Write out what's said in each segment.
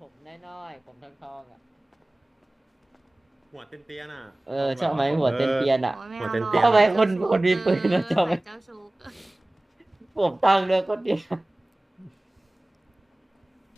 ผมน้อยๆผมทองทองๆอะ หัวเตี้ยๆน่ะเออชอบไหมหัวเตียนเตียนๆอะ โอ้ยไม่หัวเอาเต้นหรอกเตี้ยชอบไหมคนคนมีปืนนะชอบไหมเจ้าชู้ผมตั้งเลยก็เดียว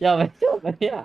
ชอบไหมชอบไหมเนี่ย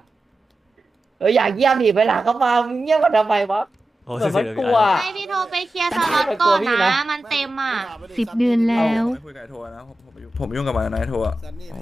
เอออยากเยี่ยมอีกเวลาเขามามึงเยี่ยมกันทำไมวะ โอ้เหมือนมันเสียกลัว ให้พี่โทรไปเคลียร์สล็อตก่อนนะ มันเต็มอะ สิบเดือนแล้ว ไม่คุยกับไอ้โทรนะผมผมยุ่งผมยุ่งกับมันนะไอ้โทรอะ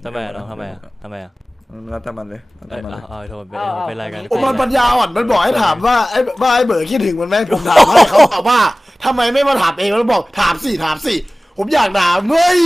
ทำไมอะน้องทำไมอะทำไมอะ มันรับแต่มันเลยรับเอ้แต่ยมันเลย เอาเอาโทรเป็นเอาเอาเป็นไรกันเอามันปัญญาอ่อนมันบอกให้ถามว่าไอ้ว่าไอ้เบิร์ดคิดถึงมันไหมผมถามให้เขาตอบว่าทำไมไม่มาถามเองแล้วบอกถามสิถามสิผมอยากด่าเฮ้ย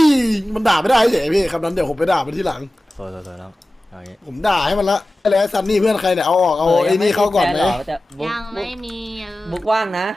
มันด่าไม่ได้เฉยพี่คำนั้นเดี๋ยวผมไปด่ามันที่หลัง โทษโทษโทษน้องเอาอย่างงี้ผมด่าให้มันละไอ้แล้วซันนี่เพื่อนใครเนี่ยเอาออกเอาไอ้นี่เข้าก่อนไหมยังแต่บุ๊กยังบุ๊ไม่กมีเออบุ๊กว่างนะ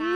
จ้า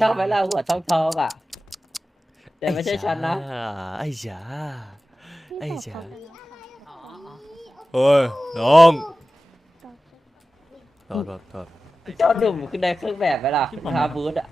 ชอบไหมล่ะหัวทองทองๆอะ แต่ไม่ใช่ฉันนะไอ้จ๋า ไอ้จ๋าเฮ้ยน้องโทษโทษโทษชอบหนุ่มคือในเครื่องแบบไหมล่ะพาบูธอะ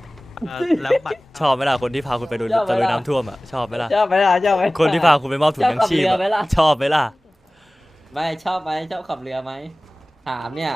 แล้วบัตรชอบไหมล่ะคนที่พาคุณไปดูชอบไหมตะลุยล่ะน้ำท่วมอะชอบไหมล่ะ ชอบไหมล่ะชอบไหม คนที่พาคุณไปมอบถุงยังชีพชอบขับเรือไหมล่ะ อะชอบไหมล่ะ ไม่ชอบไหมชอบขับเรือไหมถามเนี่ย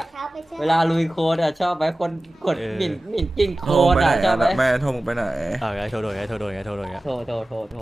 เวลาลุยโคลนอะชอบไหมคนกดหมิ่นหมิ่นกิ้งโคโทลรนไปไหนอะชอบไหมอะแม่โทรมึงไปไหนอ่าไงโทรโดนไงโทรโดนไงโทรโดนไงโทรโทรโทรโทร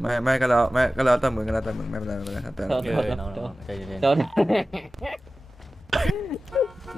ไม่ไม่ก็แล้วไม่ก็แล้วแต่มึงก็แล้วแต่มึงไม่เป็นไรไม่เป็นไรครับแต่โทรเออน้องน้องใจเย็นโทร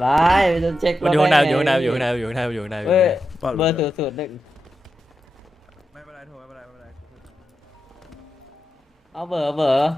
ไล่ไปจนเช็คๆมันอยู่ข้างในอยู่ข้างในอยู่ข้างในอยู่ข้างในอยู่ข้างในอยู่เว้ยข้างในเบอร์ศูนย์ศูนย์หนึ่งไม่เป็นไรโทรไม่เป็นไรไม่เป็นไรเอาเบอร์เบอร์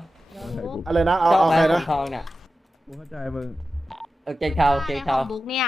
อะไรนะเอาชอบเอาไหมใครทนะองทองเนี่ยกูเข้าใจมึงเออเกงเทาเกงขเทาองบุ๊กเนี่ย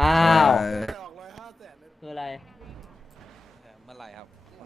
อ้าว เออ คืออะไร เมื่อไหร่ครับ เมื่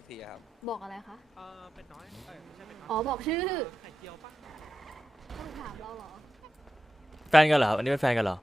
อไหร่จะบอกสักทีครับ บอกอะไรคะ เออเป็นน้อยเอ้ยไม่ใช่เป็นน้อยอ๋อบอกชื่อ ไข่เจียวปะต้องถามเราเหรอ แฟนกันเหรอครับอันนี้เป็นแฟนกันเหรอ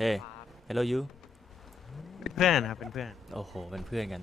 เฮ้ hello you เป็นเพื่อนครับเป็นเพื่อน โอ้โห เป็นเพื่อนกัน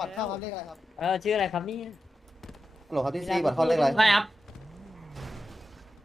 บัตรเข้าเขาเลขอะไรครับเออชื่ออะไรครับนี่ฮัลโหลครับที่ซีบัตรเข้าเลขอะไร ไม่ครับ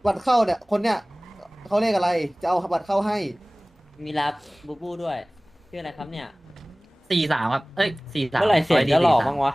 บัตรเข้าเนี่ยคนเนี่ยเขาเลขอะไร จะเอาบัตรเข้าให้ มีรับบูบูด้วยชื่ออะไรครับเนี่ย สี่สามครับ เอ้ยสี่สามเมื่อไหร่เสียงจะหล่อบ้างวะ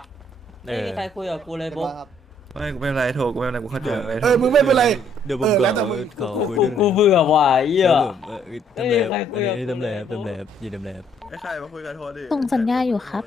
เอไม่อมีใครคุยกับกูเลยเป็นบุ๊กว่าครับไม่กูไม่เป็นไรโทรกูไม่เป็นไรกูเข้าใจเออมึงไม่เป็นไร เดี๋ยวผมเออขอแล้วแต่มึง ขอกูคุยกูด้วยกูเบื่อว่ะไอ้เหี้ยครับผมเออเต็มเลยไม่มีใครคุยกับอันนี้เต็มเลยครับกู เต็มเลเลยยครับยีเต็มเลยครับไอ้ใครมาคุยกับโทรดิส่งสัญญาอยู่ครับ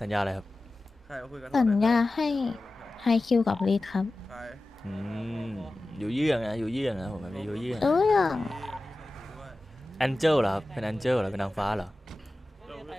สัญญาอะไรครับใครมาคุยกับโทรสัญญาให้ไฮคิวกับลีดครับ ใครอืมอยู่เยื่องนะอยู่เยื่องนะผมแบบนี้อยู่เยื่องเอ้ย แองเจลเหรอครับเป็นแองเจลเหรอเป็นนางฟ้าเหรอ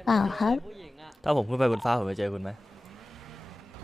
เปล่าครับผู้หญิงอะถ้าผมขึ้นไปบนฟ้าผมไปเจอคุณไหม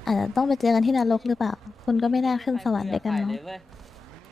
อาจจะต้องไปเจอกันที่นรกหรือเปล่า คุณก็ไม่น่าขึ้นสวรรค์ด้วยกันเนาะเลยว้ย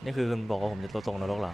นี่คือคุณบอกว่าผมจะตกนรกเหรอ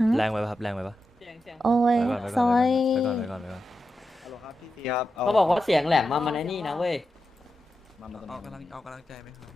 ฮะแรงไปปะครับแรงไปปะเสียงเสียงโอ้ยไปก่อนไปซก่ออนย ไปก่อนไปก่อนไปก่อนฮัลโหลครับที่ซีครับเขาบอกว่าเสียงแหลมมามันไอ้นี่นะเว้ย มามาตรงเอากำลังเอากำลังใจไหมครับ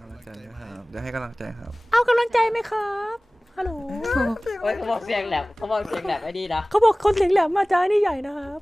กำลังใจไหมครับเดี๋ยวให้กำลังใจครับ เอากำลังใจไหมครับ ฮัลโหลเฮ้ยเขาบอกเสียงแหลมเขาบอกเสียงแหลมไอ้ดีนะเขาบอกคนเสียงแหลมมาจ้านี่ใหญ่นะครับ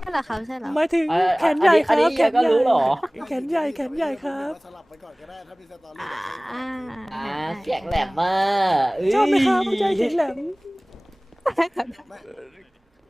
ใช่เหรอครับใช่เหรอหมายถึงแขนใหญ่ครับแขนใหญ่ก็รู้เหรอแขนใหญ่แขนใหญ่ครับ สลับไปก่อนก็ได้ถ้ามีสตอรี่อ่าอ่าเสียงแหลมมากชอบไหมครับผู้ชายเสียงแหลม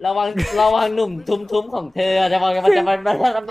ระวังระวังหนุ่มทุ้มๆของเธอจะมองมันจะมันมันมัน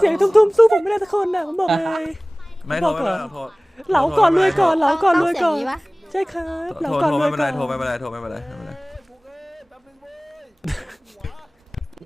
เสียงทุ่มๆสู้ผมไม่ได้สักคนน่ะผมบอกเลย ไม่โทรไม่เป็นไรโทร เหลาก่อนรวยก่อนเหลาก่อนรวยก่อนเาเสีงนี้ปะใช่ครับเหโทลารก่อนโทรรวไม่ยเป็นก่ไรอน โทรไม่เป็นไรโทรไม่เป็นไรไม่เป็นไร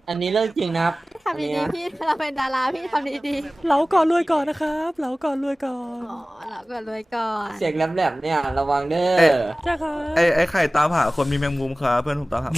อันนี้เรื่องจริงนะครับ ทำดีๆพี่เราเป็นดาราพี่ทำดีเหลาก่อนรวยก่อนนะครับเหลาก่อนรวยก่อนๆอ๋อเราก็รวยก่อนเสียงแหลมๆเนี่ย ระวังเด้อใช่ครับไอ้ไอ้ไข่ตามหาคนมีแมงมุมครับเพื่อนผมตามหา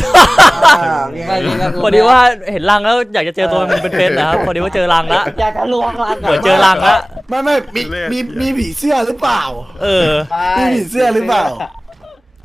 ไม่มีนะพอดีว่าเห็นรังแล้วอยากจะเจอตัวมันเป็นๆนะครับพอดีว่าเจอรังละอยากจะลวงรังเหมือนเจอรังละไม่ไม่มีมีมีผีเสื้อหรือเปล่า เออมีผีเสื้อหรือเปล่า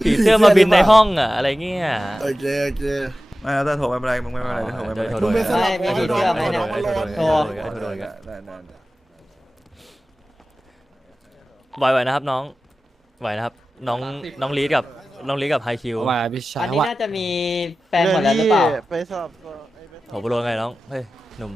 ผีเสื้อมาบินในห้องอะอะไรเงี้ยโอเคโอเค ไม่แล้วแต่โทรไม่เป็นไรมึงไม่เป็นไรโทรไม่เป็นไรมึงไปสลับไม่มีเสื้อไหมเนี่ยโทรได้ได้ได้ได้ไหวไหวนะครับน้องไหวนะครับ น้องน้องลีดกับน้องลีดกับไฮคิวมาพี่ชาอัยนนี้น่าจะมีแฟนหมดแล้วหรือเปล่าไปสอบโหโปรไงน้องเฮ้ยหนุ่ม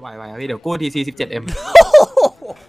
ไหวไหวครับพี่เดี๋ยวกู้ทีซีสิบเจ็ดเอ็ม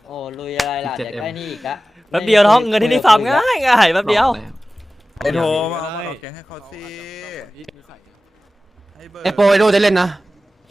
โอ้ลุยอะไรล่ะ 17M เดี๋ยวได้นี่อีกละแป๊บเดียวน้องเงินที่นี่ฟาร์มง่ายง่ายแป๊บเดียวไอ้โทรมาเอามาเอาแกงให้เขาสิให้เบอร์ ไอโปรไอโดจะเล่นนะ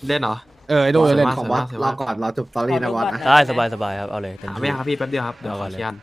เล่นเหรอ เออดูเล่นของวัวัดดเราก่อนเราจบสตอรี่นะวัดนะได้สบายสบายครับเอาเลยเต็มที่ไม่ครับพี่แป๊บเดียวครับเดี๋ยวเอาก่อนเลยเคียน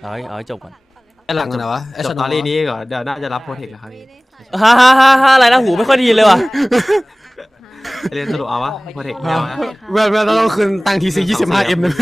เอาให้เอาให้จบก่อนไอ้หลังจบวะจบสตอรี่นี้ก่อนเดี๋ยวน่าจะรับโปรเทคแล้วครับพี่ฮ่าฮ่าฮ่าฮ่าอะไรนะหูไม่ค่อยไดีเลยว่ะเรียนสรุปเอาวะโปรเทคไม่เอานะเว้ยเว้ยเราต้องคืนตังทีซียี่สิบห้าเอ็มนะ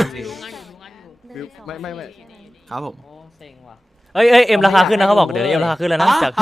ไม่ไม่ไม่ครับผมโอ้ เซ็งว่ะเอ้ยเอ้ยเอ็มราคาขึ้นนะเขาบอกเดี๋ยวเอ็มราคาขึ้นแล้วนะจาก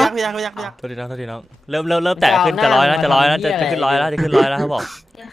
ยักยักยักยักยักโทษทีน้องโทษทีน้องเริ่มเริ่มเริ่มแตะขึ้นจะร้อยแล้วจะร้อยแล้วจะจะขึ้นร้อยแล้วจะขึ้นร้อยแล้วเขาบอก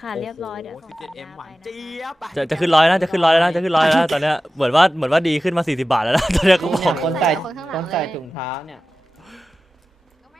ค่ะเรียบร้อยเดี๋ยวสิบเจ็ดเอ็มหวานเจี๊ยบจะจะขึ้นร้อยแล้วจะขึ้นร้อยแล้วนะจะขึ้นร้อยแล้วนะตอนเนี้ยเหมือนว่าเหมือนว่าดีขึ้นมา40บาทแล้วนะตอนเนี้ยเขาบเนี่อยกคนใส่คนใส่ถุงเท้าเนี่ย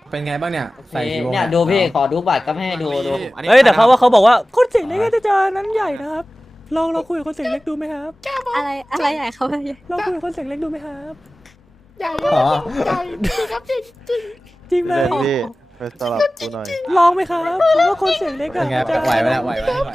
เป็นไงบ้างเนี่ยใส่กี่โมงเนี่ยดูพี่ขอดูบัตรก็ไม่ให้ดูดูเอ้ยแต่เขาว่าเขาบอกว่าคนเสียงเล็กจะจานั้นใหญ่นะครับ ลองลองคุยกับคนเสียงเล็กดูไหมครับอะไรอะไรใหญ่เขาไปลองคุยกับคนเสียงเล็กดูไหมครับอ๋อจริงไหมพี่ไปสลับกูหน่อยลองไหมครับเพราะว่าคนเสียงเล็กเป็อะนไงจะไหวไหมเนี่ยไหวไหมไหว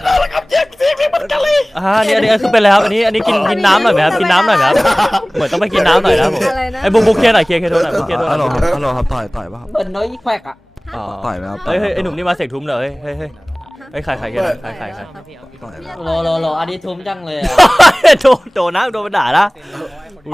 อ่าอันนี้อันนี้คือเป็นแล้วอันนี้อันนี้กินกินน้ำหน่อยไหมครับกินน้ำหน่อยไหมครับเหมือนต้องไปกินน้ำหน่อยนะครับผมอะไรนะไอ้บุกบุกเคลียร์หน่อยเคลียร์เคลียร์โทษหน่อยบุกเคลียร์โทษหฮัลโหลน่อยครับฮัลโหลครับต่อยต่อยป่ะครับเปิดน้อยแควกอะอ๋อต่อยไหมครับเฮ้ยเฮ้ยไอ้หนุ่มนี่มาเสกทุ้มเลยเฮ้ย เฮ้ยเฮ้ยใครใครกันใครใครใครต่อยไหมโลโลโลอันนี้ทุ่มจังเลยอะโดนโดนนะโดนมันด่านะ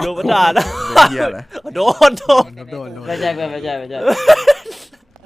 โดนมันด่านะเป็นเหี้ยอะไรโดนโดนโดนโดนไม่ใช่ไม่ใช่ไม่ใช่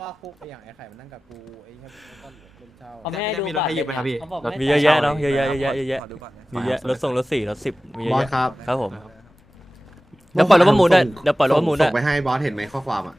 ว่าคุกไปอย่างไอ้ไข่มันนั่งกับกูไอ้แค่ต้นต้นเช่าเขาไม่ให้ดูมีรถให้ยืมไหมครับพี่เขาบอกมีเยอะแยะเนาะเยอะแยะเยอะแยะเยอะแยะขอดูก่อนนะมีเยอะรถส่งรถสี่รถสิบมีเยอะบอสแยะครับ ครับผมเดี๋ยวปล่อยรถประมูลได้วยเดี๋ยวปล่อยรถประมูลได้วยส่งไปให้บอสเห็นไหมข้อความอะ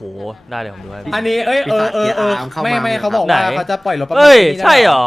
โอ้โหได้เลยผมดูให้อันนี้เอ้ยเออเออเออไม่ไม่เขาบอกว่าไหน เขาจะปล่อยรถประมูลเฮ้ย ที่นี่ใช่เหรอ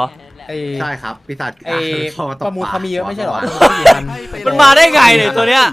ไอ้ใช่ครับปีศาจไอ้เข้ามาตบประมูลเขามีเยอะไม่ใช่เหรอปากกี่พันมันมาได้ไงเนี่ยตัวเนี้ย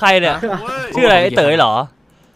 ใครเนี่ย ชื่ออะไรไอ้เต๋อเหรอ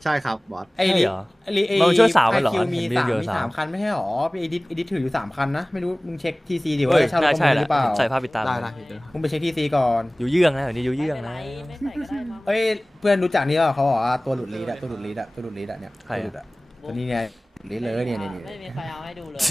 ใช่ครับบอสไอ้ใช่ลิเหรอไอ้ลิไอ้มันช่วยสาวมันเหรอไคิวมีเห็นมีสามเยอะมีสามสามคันไม่ใช่หรอพี่ไอดิไอดิถืออยู่สามคันนะ ไม่รู้มึงเช็คทีซีดิว่าเฮ้ยเช่ารถน่าประใช่มูลแหหละรือเปล่าใส่ผ้าปิดตาได้ได้เดี๋ยวมึงไปเช็คทีซีก่อนอยู่เยื่องนะแบบนี้อยู่เยื่องนะไม่ใส่ก็ได้มั้งเอ้ยเพื่อนรู้จักนี่เปล่าเขาบอกว่าตัวหลุดลีดอะตัวหลุดลีดอะตัวหลุดลีดอะเนี่ยใครตัวหอะลุดอะตัวนี้เนี่ยหลุดลีดเลยเนี่ยเนี่ยเนี่ยไม่มีใครเอาให้ดูเลย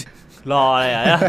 รออะไรอะ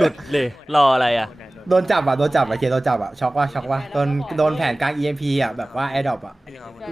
หลุดเลยรออะไรอะ โดนจับอะโดนจับอะเคโดนจับอะช็อกว่าช็อกว่าโดนโดนแผนกลาง EMP อะแบบว่าแอร์ดรอปอะ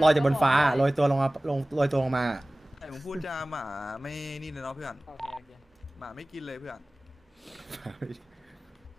ลอยจากบนฟ้าอะลอยตัวลงมาลงลอยตัวลงมาไอ้มึงพูดจาหมาไม่นี่เลยเนาะเพื่อนหมาไม่กินเลยเพื่อน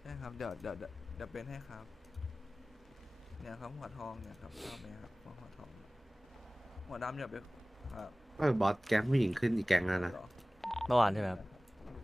ใช่ครับเดี๋ยวเดี๋ยวเดี๋ยวเดี๋ยวเป็นให้ครับ เนี่ยครับหัวทองเนี่ยครับชอบไหมครับหัวหัวทอง หัวดำอย่าไปครับเออบอสแก๊งผู้หญิงขึ้นอีกแก๊งแล้วนะเมื่อวานใช่ไหมครับ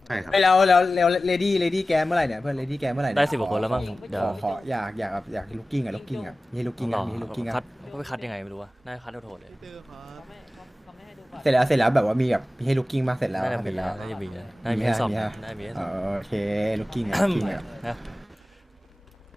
ใช่ครับไอ้แล้วแล้วแล้วเลดี้เลดี้แกมเมื่อไหร่เนี่ยเพื่อนเลดี้แกมเมื่อไหร่เนี่ยได้สิบกว่าคนแล้วมั้งเดี๋ยวขอขออยากอยากแบบอยากลูกกิ้งอะลูกกิ้งอะมีลูกกิ้งรอะอมีลูกกิ้งคัอะดเขาไปคัดยังไงไม่รู้ว่าน่าจะคัดโทษเลยเขาไม่เขาเขาไม่ให้ดูบัตรเสร็จแล้วเสร็จแล้วแบบว่ามีแบบมีให้ลูกกิ้งมาเสร็จแล้วน่าจะเสมีร็จแล้วน่าจะมีนะน่าจะมีให้สอบน่าจะมีให้สเออบอโอเคลูกกิ้งอะลูกกิ้งอะนะ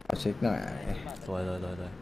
ขอเช็คหน่อยสวยเลยเลยเลย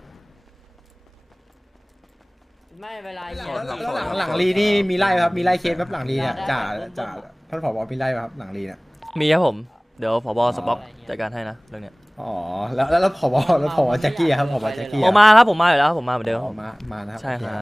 ไม่เวลาหเขียนลังหลังหลังรีนี่มีไล่ไหมครับมีไล่เคสแบบหลังรีเนี่ยจ่าจ่า ท่านผบมีไล่ไหมครับหลังรีเนี่ยมีครับผม เดี๋ยวผบสป็อกจัดการให้นะเรื่องเนี้ยอ๋อแล้วแล้วแล้วผบแล้วผบแจ็คกี้อะครับผบแจ็คกี้ออกมาครับผมมาอยู่แล้วผมมาเหมือนเดิมออกมามานะครับใช่ครับ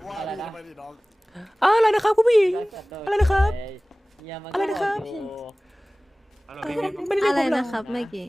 โอเอะไรนะ อ้าวอะไรนะครับคุณผู้หญิง อะไรนะครับอย่ามาอะไรนะครับดูไม่ได้เรียอะกไรผมเหรอนะครับเมื่อกี้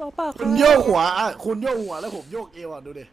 บอกเปล่าคคุรับณโยกหัวอะคุณโยกหัวแล้วผมโยกเอวอะดูดิ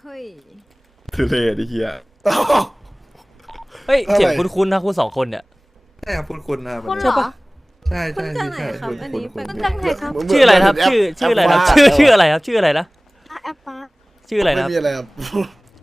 เฮ้ย ทุเรศไอ้เหี้ยเฮ้ยอะไรเสียงคุ้นๆนะคุณสองคนเนี่ย ใช่ครับคุณคุณนะคุณเหรอ ใช่คุใช่ณจากไหนใช่ครับคุณอันคุณนี้คุเป็ณนจากไหน ครับ ชื่ออะไรนะครับ ชื่อชื่ออะไรนะครับชื่อชื่ออะไรครับชื่ออะไรนะอะแอปปาชื่ออะไรนะคไม่รับมีอะไรครับ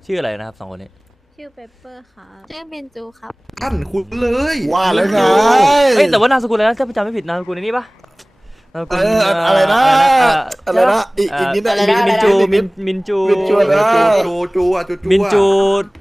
ชื่ออะไรนะครับสองคนนี้ชื่อเปเปอร์ครับชื่อเบนจูครับ ท่านคุณเลยว่าแล้วไง เอ้ยแต่ว่านามสกุลอะไรนะถ้าจำไม่ผิดนามสกุลในนี้ปะนามสกุ เอลออะไรนะเอะไรนะอีกอีกนิดนะเอ่อีอกนิดมินจูมินมินจูมินจูอะไรนะจูจูอะจูจูมินจู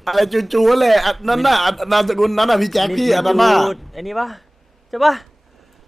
อะไรจูจูๆเลยอันนั้นน่ะอันนามสกุลนั้นน่ะพี่แจ็คพี่อันนั้นน่ะอันนี้ปะใช่ปะ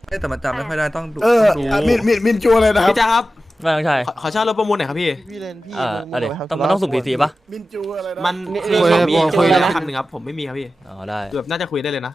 เอ้ยแต่มันจำไม่ค่อยได้ต้องดูเออดูอะมินมินมินจูอะไรนะครับพี่จ้าครับไม่ต้องใช่ขอขอเช่ารถประมูลหน่อยครับพี่พี่เลนพี่เออเอาดี๋ยวต้องมันต้องสุ่มพีซีปะมินจูอะไรนะมันนี่คือผมมีคุคุยยแล้วแล้วคันหนึ่งครับผมไม่มีครับพี่อ๋อได้แบบน่าจะคุยได้เลยนะ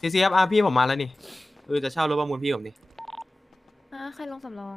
ทีซีครับอะพี่ผมมาแล้วนี่เออจะเช่ารถประมูลพี่ผมนี่อ่า ใครลงสำรอง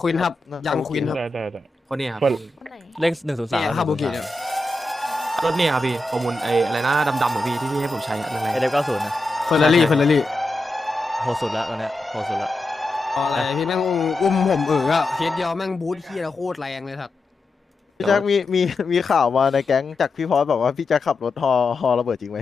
ควินครับยังควินครับคนนี้ครับคนไหนเลขหนึ่งศูนย์สาม เนี่ยครับบุกิเนี่ยรถเนี่ยครับพี่ประมูลไอ้อะไรนะดำๆของพี่ที่พี่ให้ผมใช้อะแรงเอเดฟเก้าศูนย์นะเฟอร์รารี่เฟอร์รารี่โหดสุดละตอนเนี้ยโหดสุดละ อะไรพี่แม่งอุ้มผมเอออะเคสเดียวแม่งบูทเฮียแล้วโคตรแรงเลยครับพี่แจ็คมีมีมีข่าวมาในแก๊งจากพี่พอสบอกว่าพี่แจ็คขับรถฮอฮอระเบิดจริงไหม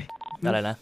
อะไรนะ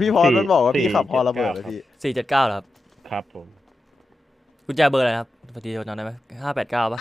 พี่พอสมันบอกว่าพี่ขับฮอระเบิดเลยพี่สี่เจ็ดเก้าครับ ครับผม กุญแจเบอร์อะไรครับพอดีจำได้ไหมห้าแปดเก้าปะ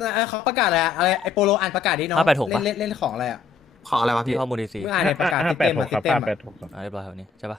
น่ะเขาประกาศอะไรอะอะไรไอโปโลอ่านประกาศดิน้องห้าแปดหกเล่ปะนเล่นเล่นของอะไรอะของอะไรวะที่พี่ ข้อมูลดีซีมึงอ่านในประกาศที่เต็มอะที่เต็มอะอ่าเรียบร้อยครับนี่ใช่ปะ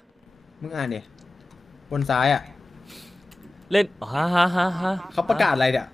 มึงอ่านดิบนซ้ายอะเล่นอ๋อฮะฮะฮะฮะเขาประกาศอะไรเนี่ย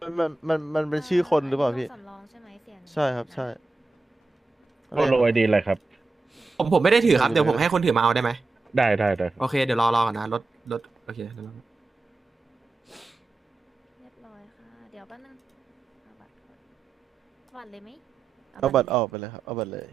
มันมันมันมันเป็นชื่อคนหรือเปล่าพี่ สำรองใช่ไหมเสียงใช่ครับใช่โปโลไอดีอะไรครับ ผมผมไม่ได้ถือครับ เดี๋ยวผมให้คนถือมาเอาได้ไหมได้ได้ได้โอเคเดี๋ยวรอรอก่อนนะรถรถ โอเคเดี๋ยวรอเรียบร้อยค่ะ เดี๋ยวแป๊บนึงเอาบัตรก่อนบัตรเลยไหมเอาบัตรออกไปเลยครับ เอาบัตรเลย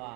ว่า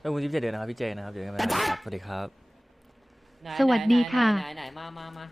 เอ้ยคุณยี่สิบเจ็ดเดือนนะครับพี่เจนะครับเดี๋ยวกันไปนะครับสวัสดีครับ ไหนสวัสดีค่ะ ไหนไหนไหนมามามา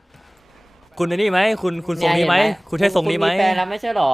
คุณในนี่ไหมคุณคุณทรงนี้ไหมเยเห็คุณใช่ทรงนี้ไหม คุณมีแฟนแล้วไม่ใช่เหรอ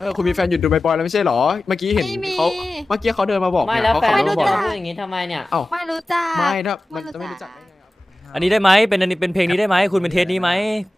เออคุณมีแฟนอยู่ดูใบบอยแล้วไม่ใช่เหรอ เมื่อกี้เห็นไม่มี เขาเมื่อกี้เขาเดินมาบอกไม่เนี่ยแล้วเขาแฟนขับรรู้ถบอกจักว่าพูดอย่างนี้ทำไมเนี่ยเอ้าไม่รู้จัก ไม่นะมันไม่รู้จะไม่จักรู้จักได้ไงครับอันนี้ได้ไหมเป็นอันนี้เป็นเพลงนี้ได้ไหมคุณเป็นเทสนี้ไหม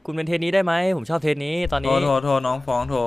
คุณเป็นเทสนี้ได้ไหมผมชอบเทสนี้ตอนโทรนี้โทรโทรน้องฟ้องโทร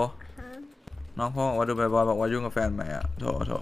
น้องฟ้องบอกว่าดูบอยๆบอกว่ายุ่งกับแฟนใหม่อะโทรโทร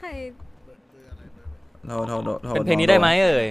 ใครโทรโทรโทรโทรเป็นเพลงนี้ได้ไหมเอ่ย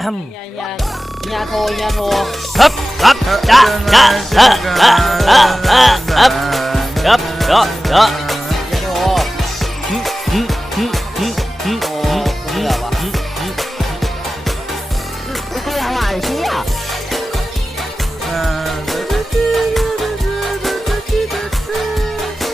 อ้ำอย่าอย่าอย่าโทรอย่าโทร ครับครับจ้าจ้าเออเออ เออเออเออครับยะยะย่าโทรอืมอืมอืมอืมอืมโอ้เบื่อว่ะ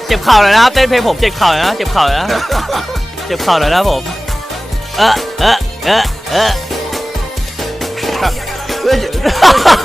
เจ็บเข่าหน่อยนะครับเต้นเพลงผมเจ็บเข่าหน่อยนะ เจ็บเข่าหน่อยนะ เจ็บเข่าหน่อยนะผม เออเออเออเออ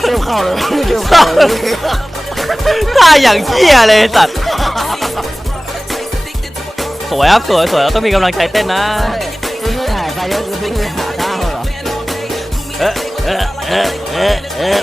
เต็มเข่าเลยเต็มเข่าเลย ท่าอย่างเชี่ยเลยสัตว์สวยครับสวยสวยเราต้องมีกำลังใจเต้นนะพี่ไม่ถ่ายไปเยอะคือพี่ไม่หาข้าวเหรอเออเออเออเออเออ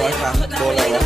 ร้อยครั้งโดนอะไรวะ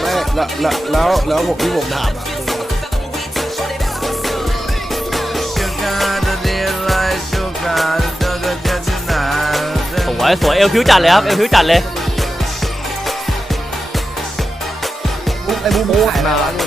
ไม่แล้วแล้วแล้วแล้วผมที่ผมถามอะ วยสวยเอวพิวจัดเลยครับเอวพิวจัดเลยบุ๊กไอ้บุ๊กบุ๊กขายมาแล้วไ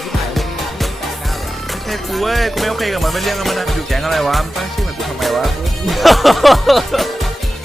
ม่ใช่กูเว้ยกูไม่โอเคกับมันไม่เรียกกันมันนะอยู่แก๊งอะไรวะมันตั้งชื่อเหมือนกูทำไมวะ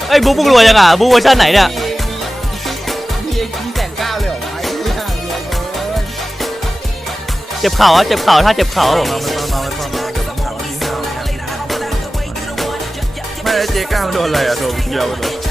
ไอ้ยบุ๊กบุ๊กรวยยังอะบุ๊กเวอร์ชันไหนเนี่ยมีมีแสนเก้าเลยเหรอวะไอ้เหี้ยรวยเกินเจ็บเข่าอะเจ็บเข่าถ้าเจ็บเข่าครับผมนอนไม่ต้องนอนไม่ต้องนอนเดี๋ยวต้องถามว่าพี่ห้าวเนี่ยไม่ไอ้เจ๊ก้ามันโดนอะไรอะโดนเดียวเลยมัน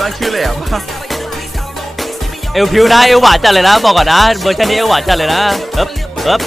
ตั้งชื่อแหลมปะเอวพิวนะเอวหวานจัดเลยนะ บอกก่อนนะเวอร์ชันนี้เอวหวานจัดเลยนะเอ๊บเอ๊บ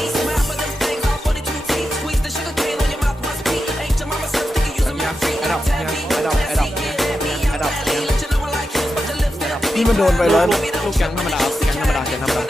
นี่มันโดนไปแล้วลูกแก๊งธรรมดาแก๊งธรรมดาแก๊งธรรมดา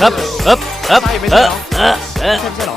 เอ๊บเอ๊บเอ๊บเอ๊บเอ๊บเอ๊บใช่ไม่ใช่เหรอ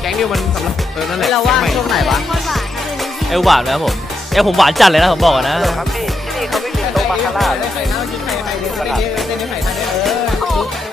แก๊งเดียวมันสำหรับเออนั่นแหละเราว่างแก๊งช่วงไหนวะโคตรหวานนะดูนี่สิเอวหวานนะครับผม เอวผมหวานจัดเลยนะผมบอกก่อนนะ ครับพี่ที่นี่เขาไม่มีโต๊ะบาคาร่าเลยไข่น้ำกินไข่ไข่เดี๋ยวเต้นนี้เต้นนี้ไข่ไข่เออ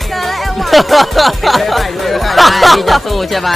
เจอแล้วเอลหวานเลยไข่เลยไข่ได้พี่จะสู้ใช่ไหม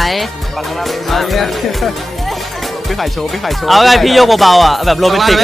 บาคาร่าเป็นเนี่ยพี่ไข่โชว์พี่ไข่โชว์เอาไงพี่โยกเบาๆอะแบบโรแมนติก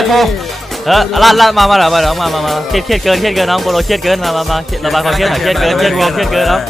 เออลาดลาดมามาเดี๋ยวมาเดี๋ยวมามามาเครียดเครียดเกินเครียดเกินน้องโบโลเครียดเกินมามามาระบายความเครียดหน่อยเครียดเกินเครียดเกินเครียดเกินน้อง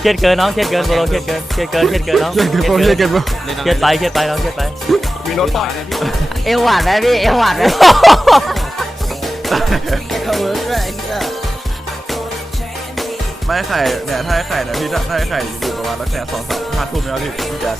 เครียดเกินน้องเครียดเกินโบโลเครียดเกินเครียดเกินเครียดเกินน้องเครียดเกินเครียดไปเครียดไปน้องเครียดไปมีรถปล่อยนะพี่เอวหวานไหมพี่เอวหวานไหมเขาเวิร์กด้วยไอ้เนี่ยไม่ไข่เนี่ยถ้าให้ไข่เนี่ยพี่ถ้าให้ไข่อยู่ประมาณรักเนี่ยสองสามห้าทุ่มแล้วพี่พี่แจ๊ค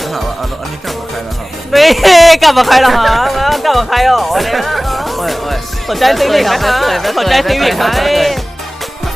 จะถามว่าเอาแล้วอันนี้กลับกับใครนะครับนี่กลับมาใครล่ะฮะกลับมาใครหรอเนี่ยโอ้ยโอ้ยสนใจซีวิกไหมคะสนใจซีวิกไหม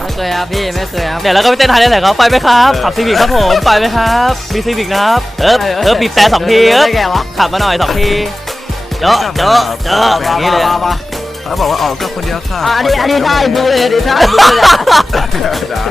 ไม่เคยครับพี่ไม่เคยครับ เดี๋ยวเราก็ไปเต้นไทยได้เลยครับไปไหมครับ ขับซีวิกครับผมไปไหมครับมีซีวิกนะครับเออเออบีบแต่สองทีเออได้ไงวะขับมาหน่อยสองทีเจาะเจาะเจาะอย่างนี้เลยเขาบอกว่าออกกับคนเดียวค่ะอันนี้อันนี้ได้บูเลยอันนี้ได้บูเลยอะด่า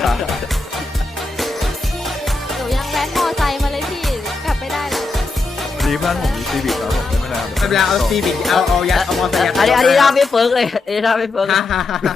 หนูยังแว้นมอไซค์มาเลยพี่กลับไม่ได้แล้วดีเพื่อนผมมีซีบิกแล้วผมไม่ได้ไม่ เวลาเอาซีบิดเอาเอายัเอามอเตอร์ยัอันนี้อันนี้ท่าไม่เฟิร์กเลยอันนี้ท่าไม่เฟิร์กฮ่าฮ่าฮ่า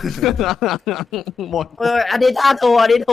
หมดเอออันนี้ท่าโทอันนี้โท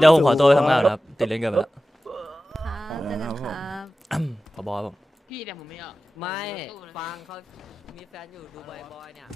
เดี๋ยวผมขอตัวทำงานก่นะครับติดเล่นกันไปแล้วครับเจอครับขอยผมพี่แต่ผมไม่ออกไม่ฟังเขามีแฟนอยู่ดูบอยบอยเนี่ย